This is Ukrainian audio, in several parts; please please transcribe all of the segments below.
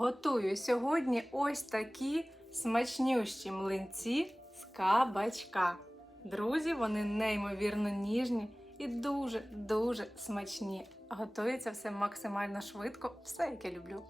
Готую сьогодні ось такі смачнющі млинці з кабачка. Друзі, вони неймовірно ніжні і дуже-дуже смачні. Готується все максимально швидко, все як я люблю.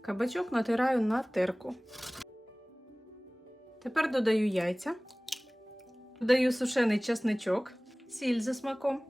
Кабачок натираю на терку. Тепер додаю яйця. Додаю сушений чесничок, сіль за смаком.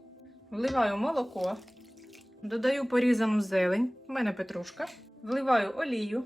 Вливаю молоко. Додаю порізану зелень. У мене петрушка. Вливаю олію.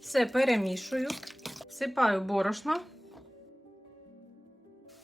Все перемішую. Всипаю борошно.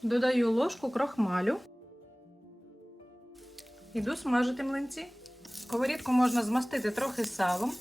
Додаю ложку крохмалю. Іду смажити млинці. Сковорідку можна змастити трохи салом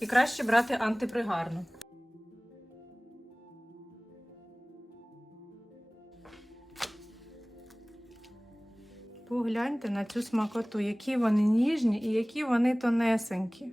і краще брати антипригарну. Погляньте на цю смакоту, які вони ніжні і які вони тонесенькі.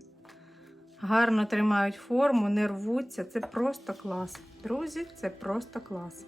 Гарно тримають форму, не рвуться. Це просто клас. Друзі, це просто клас.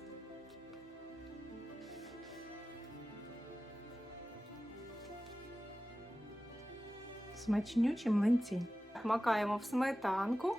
Смачнючі млинці. Макаємо в сметанку.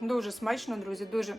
Дуже смачно, друзі, дуже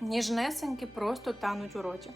ніжнесенькі, просто тануть у роті.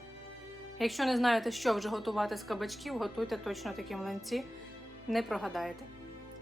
Якщо не знаєте, що вже готувати з кабачків, готуйте точно такі млинці, не прогадаєте.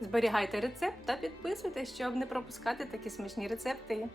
Зберігайте рецепт та підписуйтесь, щоб не пропускати такі смачні рецепти.